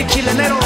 Popurrí chilenero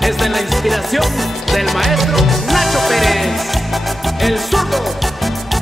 es de la inspiración del maestro Nacho Pérez, el zurdo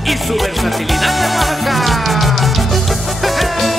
y su versatilidad de Oaxaca.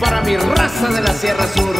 para mi raza de la Sierra Sur.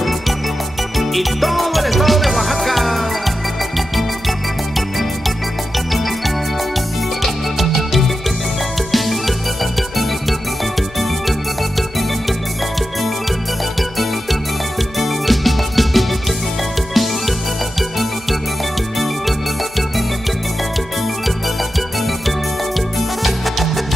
Y todo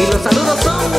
Y los saludos son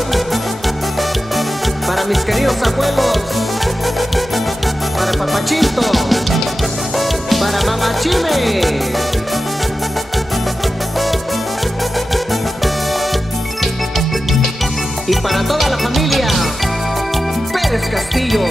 para mis queridos abuelos, para Papachito, para Mamachime. Y para toda la familia Pérez Castillo,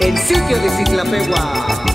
el sitio de Ciclapegua.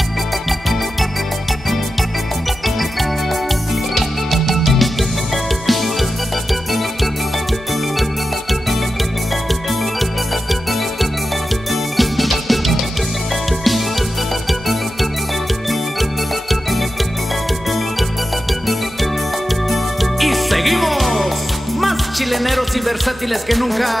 Chileneros y versátiles que nunca.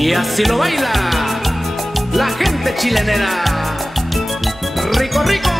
Y así lo baila la gente chilenera. Rico, rico.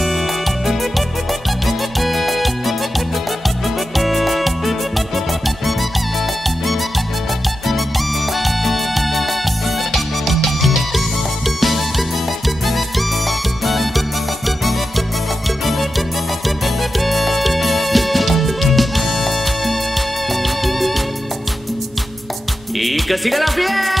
y que siga la fiesta.